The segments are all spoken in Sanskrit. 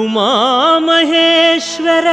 उमामहेश्वर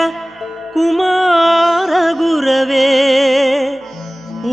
कुमारगुरवे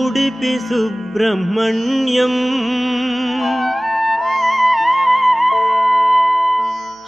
उडिपि सुब्रह्मण्यम्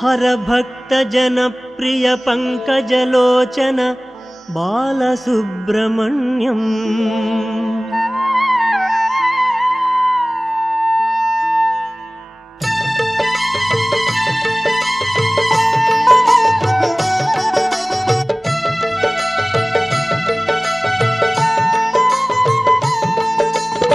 हरभक्तजनप्रियपङ्कजलोचन बालसुब्रह्मण्यम्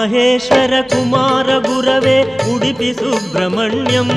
उमामहेश्वर कुमारगुरवे उडिपि सुब्रह्मण्यम्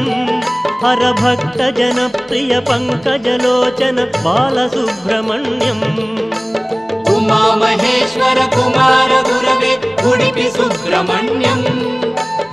उमामहेश्वर कुमार गुरवे उडिपि सुब्रह्मण्यम्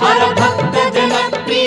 हरभक्तजनप्रिय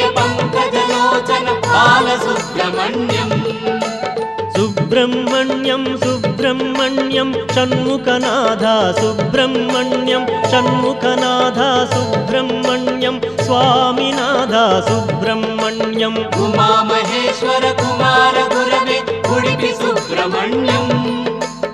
षण्मुखनाथा सुब्रह्मण्यं षण्मुखनाथा सुब्रह्मण्यं स्वामिनाथा सुब्रह्मण्यम् उमामहेश्वर कुमार गुरवे उडिपि सुब्रह्मण्यम्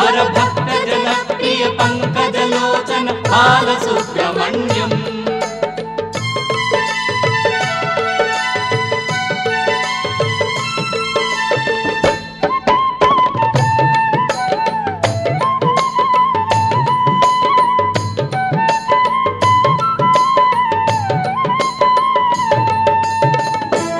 हरभक्तजनप्रिय पङ्कजलोचन बालसुब्रह्मण्यम्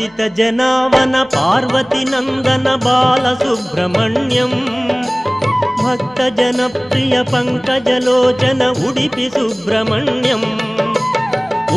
पतितजनावन पार्वतीनन्दन बालसुब्रह्मण्यम् भक्तजनप्रियपङ्कजलोचन उडिपि सुब्रह्मण्यम्।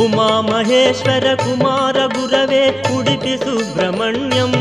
उमामहेश्वर कुमारगुरवे उडिपि सुब्रह्मण्यम्।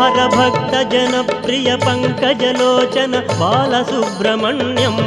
हरभक्तजनप्रियपङ्कजलोचन बालसुब्रह्मण्यम्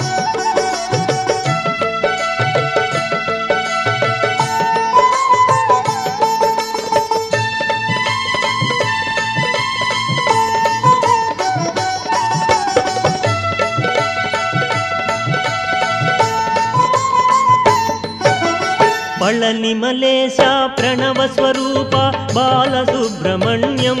पळनिमलेश प्रणवस्वरूप बालसुब्रह्मण्यम्।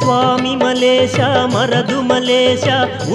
स्वामि मलेश मरदुमलेश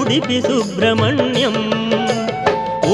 उडिपि सुब्रह्मण्यम्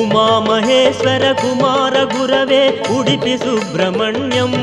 उमामहेश्वर कुमारगुरवे उडिपि सुब्रह्मण्यम्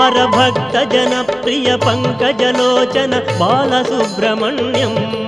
हरभक्तजनप्रिय पङ्कजलोचन बालसुब्रह्मण्यम्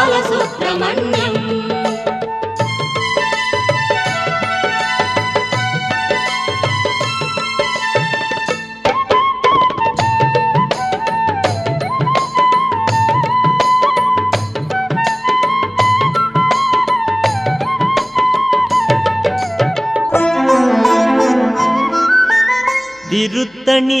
तिरुत्तणि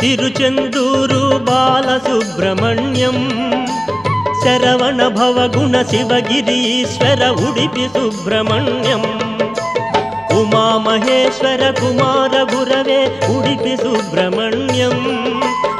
तिरुचन्दूरु बालसुब्रह्मण्यम् शरवणभवगुण शिवगिरीश्वर उडिपि सुब्रह्मण्यम् उमामहेश्वर कुमारगुरवे उडिपि सुब्रह्मण्यम्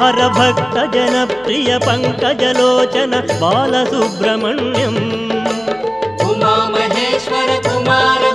हरभक्तजनप्रिय पङ्कजलोचन बालसुब्रह्मण्यम् उमामहेश्वर कुमार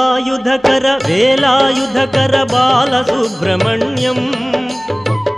शुक्लायुधकर वेलायुधकर बालसुब्रह्मण्यम्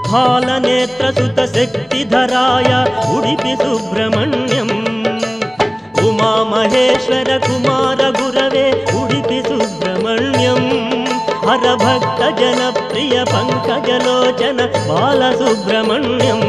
फालनेत्रसुतशक्तिधराय उडिपि सुब्रह्मण्यम् उमामहेश्वर कुमार गुरवे उडिपि सुब्रह्मण्यम् हरभक्तजनप्रिय पङ्कजलोचन बालसुब्रह्मण्यम्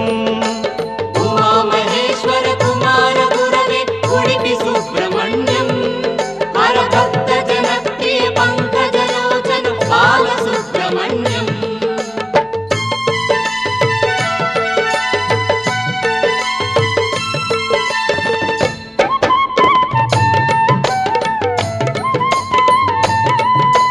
उमामहेश्वर कुमार गुरवे उडिपि सुब्रह्मण्यम्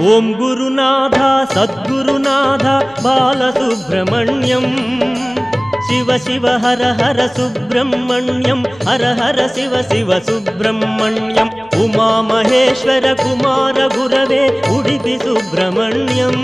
ॐ गुरुनाथ सद्गुरुनाथ बालसुब्रह्मण्यम्। शिव शिव हर हर सुब्रह्मण्यं हर हर शिव शिव सुब्रह्मण्यम्। उमामहेश्वर कुमार गुरवे उडिपि सुब्रह्मण्यम्।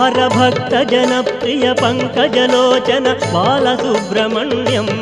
हर भक्तजनप्रिय पङ्कजलोचन बालसुब्रह्मण्यम्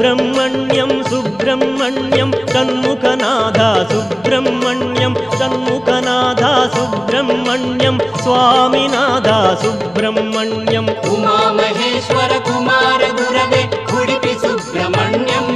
सुब्रह्मण्यं सुब्रह्मण्यं षण्मुखनाथा सुब्रह्मण्यं षण्मुखनाथा सुब्रह्मण्यं स्वामिनाथा सुब्रह्मण्यम् उमामहेश्वर कुमार गुरवे उडिपि सुब्रह्मण्यम्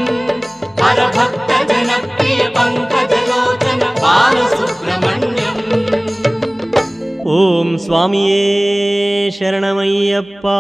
हरभक्त जनप्रिय पङ्कजलोचन बालसुब्रह्मण्यम् ॐ स्वामिये शरणमय्यप्पा